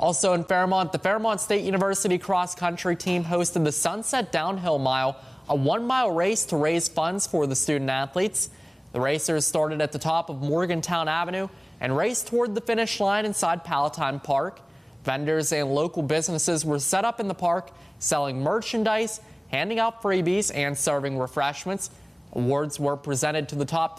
Also in Fairmont, the Fairmont State University cross country team hosted the Sunset Downhill Mile, a one mile race to raise funds for the student athletes. The racers started at the top of Morgantown Avenue and raced toward the finish line inside Palatine Park. Vendors and local businesses were set up in the park selling merchandise, handing out freebies, and serving refreshments. Awards were presented to the top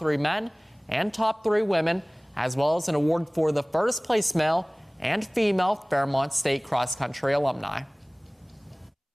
three men and top three women, as well as an award for the first place male and female Fairmont State cross country alumni.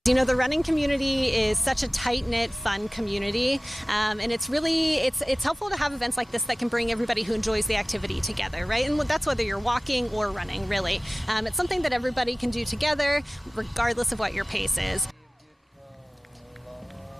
You know, the running community is such a tight-knit, fun community, um, and it's really it's it's helpful to have events like this that can bring everybody who enjoys the activity together, right? And that's whether you're walking or running, really. Um, it's something that everybody can do together, regardless of what your pace is.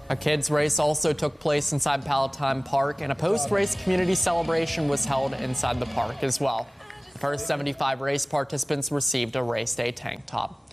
A kids race also took place inside Palatine Park, and a post-race community celebration was held inside the park as well. First 75 race participants received a race day tank top.